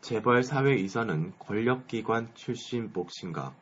재벌 사회이사는 권력기관 출신 몫인가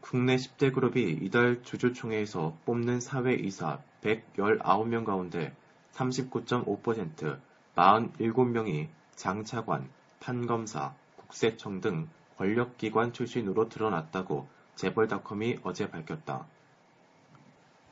국내 10대 그룹이 이달 주주총회에서 뽑는 사회 이사 119명 가운데 39.5% 47명이 장차관, 판검사, 국세청 등 권력기관 출신으로 드러났다고 재벌닷컴이 어제 밝혔다.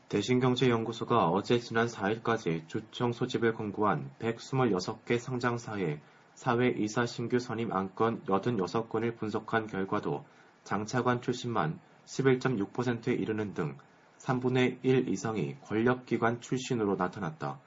대신경제연구소가 어제 지난 4일까지 주총 소집을 권고한 126개 상장사의 사회이사 신규 선임 안건 86건을 분석한 결과도 장차관 출신만 11.6%에 이르는 등 3분의 1 이상이 권력기관 출신으로 나타났다.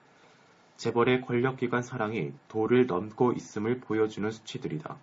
재벌의 권력기관 사랑이 도를 넘고 있음을 보여주는 수치들이다.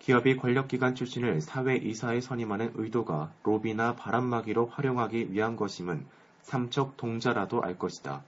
기업이 권력기관 출신을 사회이사에 선임하는 의도가 로비나 바람막이로 활용하기 위한 것임은 삼척 동자라도 알 것이다.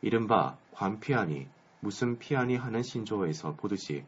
이른바 관피하니 무슨 피하니 하는 신조어에서 보듯이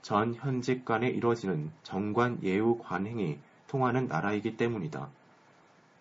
전 현직 간에 이뤄지는 정관 예우 관행이 통하는 나라이기 때문이다.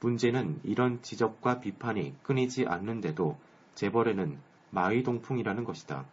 문제는 이런 지적과 비판이 끊이지 않는데도 재벌에는 마이동풍이라는 것이다.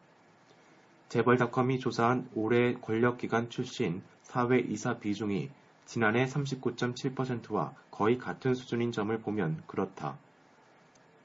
재벌닷컴이 조사한 올해 권력기관 출신 사회이사 비중이 지난해 39.7%와 거의 같은 수준인 점을 보면 그렇다.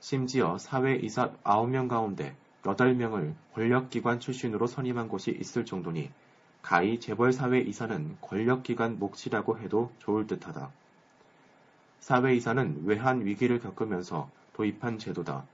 심지어 사회이사 9명 가운데 8명을 권력기관 출신으로 선임한 곳이 있을 정도니 가히 재벌사회 이사는 권력기관 몫이라고 해도 좋을 듯하다. 사회 이사는 외환 위기를 겪으면서 도입한 제도다.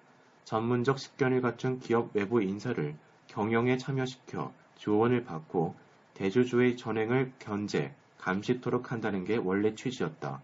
전문적 식견을 갖춘 기업 외부 인사를 경영에 참여시켜 조언을 받고 대주주의 전횡을 견제, 감시토록 한다는 게 원래 취지였다.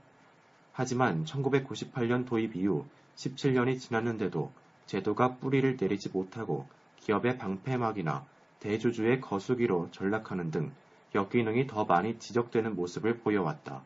하지만 1998년 도입 이후 17년이 지났는데도 제도가 뿌리를 내리지 못하고 기업의 방패막이나 대주주의 거수기로 전락하는 등 역기능이 더 많이 지적되는 모습을 보여왔다.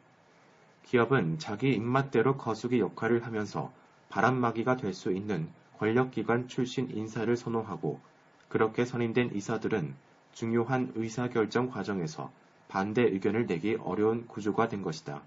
기업은 자기 입맛대로 거수기 역할을 하면서 바람막이가 될 수 있는 권력기관 출신 인사를 선호하고 그렇게 선임된 이사들은 중요한 의사결정 과정에서 반대 의견을 내기 어려운 구조가 된 것이다.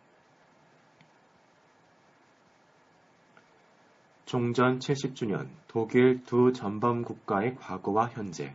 종전 70주년 독일 두 전범 국가의 과거와 현재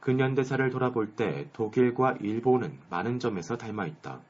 근현대사를 돌아볼 때 독일과 일본은 많은 점에서 닮아 있다.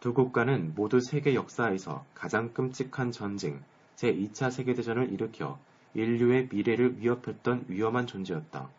두 국가는 모두 세계 역사에서 가장 끔찍한 전쟁, 제2차 세계대전을 일으켜 인류의 미래를 위협했던 위험한 존재였다.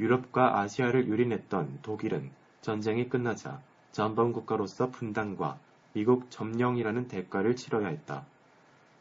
유럽과 아시아를 유린했던 독일은 전쟁이 끝나자 전범 국가로서 분단과 미국 점령이라는 대가를 치러야 했다.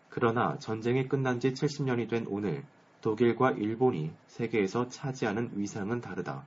그러나 전쟁이 끝난 지 70년이 된 오늘 독일과 일본이 세계에서 차지하는 위상은 다르다.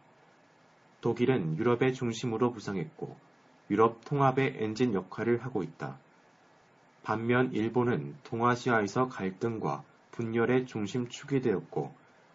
독일은 유럽의 중심으로 부상했고 유럽 통합의 엔진 역할을 하고 있다. 반면 일본은 동아시아에서 갈등과 분열의 중심축이 되었고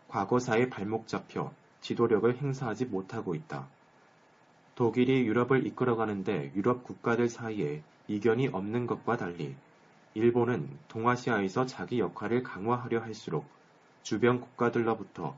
과거사에 발목 잡혀 지도력을 행사하지 못하고 있다. 독일이 유럽을 이끌어가는데 유럽 국가들 사이에 이견이 없는 것과 달리 일본은 동아시아에서 자기 역할을 강화하려 할수록 주변 국가들로부터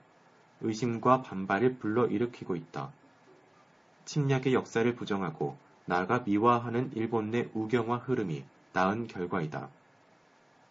의심과 반발을 불러일으키고 있다. 침략의 역사를 부정하고 나아가 미화하는 일본 내 우경화 흐름이 낳은 결과이다.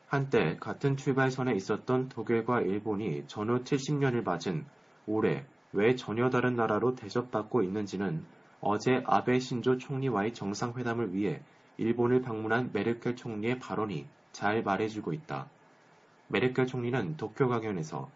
한때 같은 출발선에 있었던 독일과 일본이 전후 70년을 맞은 올해 왜 전혀 다른 나라로 대접받고 있는지는 어제 아베 신조 총리와의 정상회담을 위해 일본을 방문한 메르켈 총리의 발언이 잘 말해주고 있다. 메르켈 총리는 도쿄 강연에서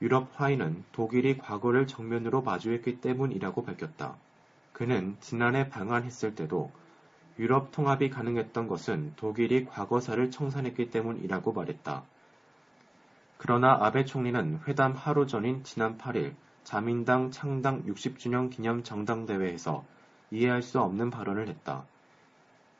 유럽 화인은 독일이 과거를 정면으로 마주했기 때문이라고 밝혔다. 그는 지난해 방한했을 때도 유럽 통합이 가능했던 것은 독일이 과거사를 청산했기 때문이라고 말했다. 그러나 아베 총리는 회담 하루 전인 지난 8일 자민당 창당 60주년 기념 정당대회에서 이해할 수 없는 발언을 했다.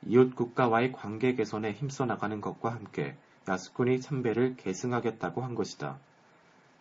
이웃 국가와의 관계 개선에 힘써 나가는 것과 함께 야스쿠니 참배를 계승하겠다고 한 것이다.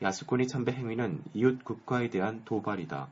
야스쿠니 참배 행위는 이웃 국가에 대한 도발이다.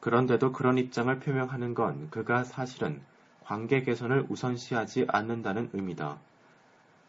그런데도 그런 입장을 표명하는 건 그가 사실은 관계 개선을 우선시하지 않는다는 의미다.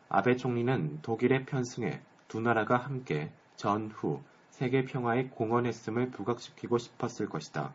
아베 총리는 독일에 편승해 두 나라가 함께 전후 세계 평화에 공헌했음을 부각시키고 싶었을 것이다.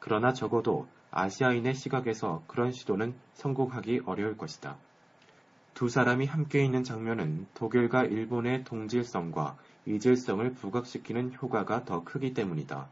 그러나 적어도 아시아인의 시각에서 그런 시도는 성공하기 어려울 것이다. 두 사람이 함께 있는 장면은 독일과 일본의 동질성과 이질성을 부각시키는 효과가 더 크기 때문이다.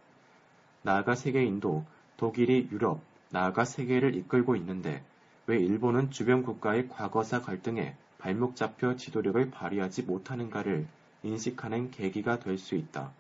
나아가 세계인도 독일이 유럽, 나아가 세계를 이끌고 있는데 왜 일본은 주변 국가의 과거사 갈등에 발목 잡혀 지도력을 발휘하지 못하는가를 인식하는 계기가 될 수 있다.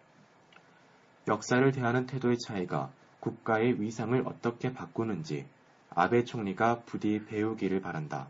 역사를 대하는 태도의 차이가 국가의 위상을 어떻게 바꾸는지 아베 총리가 부디 배우기를 바란다.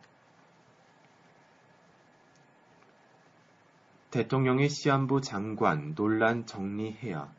대통령의 시안부 장관 논란 정리해야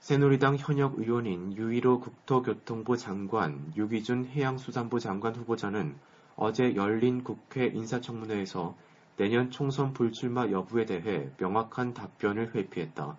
새누리당 현역 의원인 유일호 국토교통부 장관, 유기준 해양수산부 장관 후보자는 어제 열린 국회 인사청문회에서 내년 총선 불출마 여부에 대해 명확한 답변을 회피했다.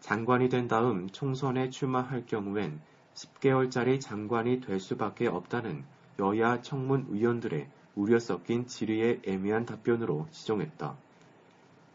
장관이 된 다음 총선에 출마할 경우엔 10개월짜리 장관이 될 수밖에 없다는 여야 청문 위원들의 우려 섞인 질의에 애매한 답변으로 지정했다.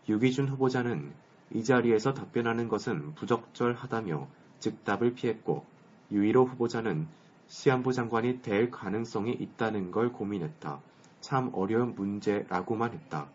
유기준 후보자는 이 자리에서 답변하는 것은 부적절하다며 즉답을 피했고 유일호 후보자는 시안부 장관이 될 가능성이 있다는 걸 고민했다. 참 어려운 문제라고만 했다.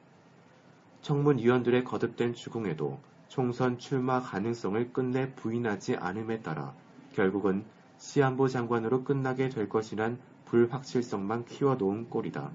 청문위원들의 거듭된 추궁에도 총선 출마 가능성을 끝내 부인하지 않음에 따라 결국은 시안부 장관으로 끝나게 될 것이란 불확실성만 키워놓은 꼴이다.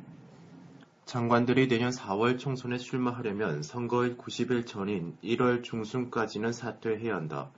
장관들이 내년 4월 총선에 출마하려면 선거일 90일 전인 1월 중순까지는 사퇴해야 한다.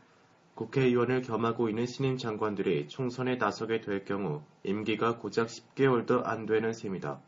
국회의원을 겸하고 있는 신임 장관들이 총선에 나서게 될 경우 임기가 고작 10개월도 안 되는 셈이다.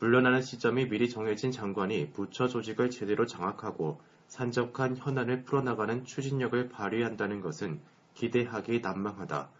물러나는 시점이 미리 정해진 장관이 부처 조직을 제대로 장악하고 산적한 현안을 풀어나가는 추진력을 발휘한다는 것은 기대하기 난망하다.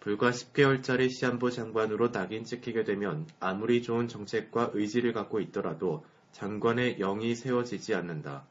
불과 10개월짜리 시안부 장관으로 낙인 찍히게 되면 아무리 좋은 정책과 의지를 갖고 있더라도 장관의 영이 세워지지 않는다.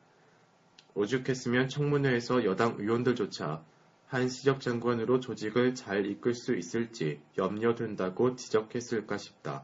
오죽했으면 청문회에서 여당 의원들조차 한시적 장관으로 조직을 잘 이끌 수 있을지 염려된다고 지적했을까 싶다.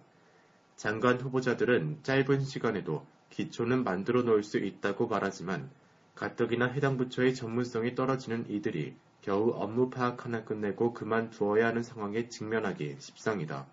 장관 후보자들은 짧은 시간에도 기초는 만들어 놓을 수 있다고 말하지만 가뜩이나 해당 부처의 전문성이 떨어지는 이들이 겨우 업무 파악 하나 끝내고 그만두어야 하는 상황에 직면하기 십상이다.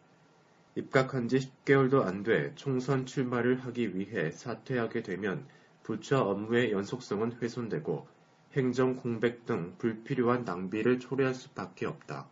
입각한 지 10개월도 안 돼 총선 출마를 하기 위해 사퇴하게 되면 부처 업무의 연속성은 훼손되고 행정 공백 등 불필요한 낭비를 초래할 수밖에 없다.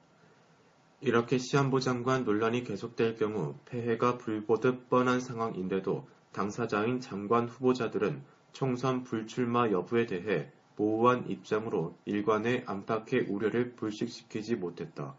이렇게 시한부 장관 논란이 계속될 경우 폐해가 불보듯 뻔한 상황인데도 당사자인 장관 후보자들은 총선 불출마 여부에 대해 모호한 입장으로 일관의 안팎의 우려를 불식시키지 못했다.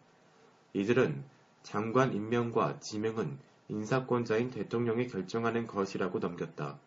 이들은 장관 임명과 지명은 인사권자인 대통령이 결정하는 것이라고 넘겼다.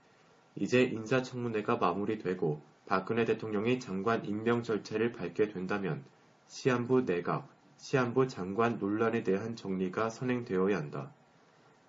이제 인사청문회가 마무리되고 박근혜 대통령이 장관 임명 절차를 밟게 된다면 시안부 내각, 시안부 장관 논란에 대한 정리가 선행되어야 한다.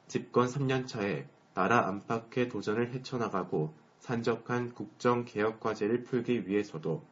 집권 3년 차에 나라 안팎의 도전을 헤쳐나가고 산적한 국정개혁 과제를 풀기 위해서도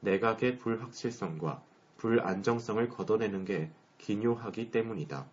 내각의 불확실성과 불안정성을 걷어내는 게 기묘하기 때문이다.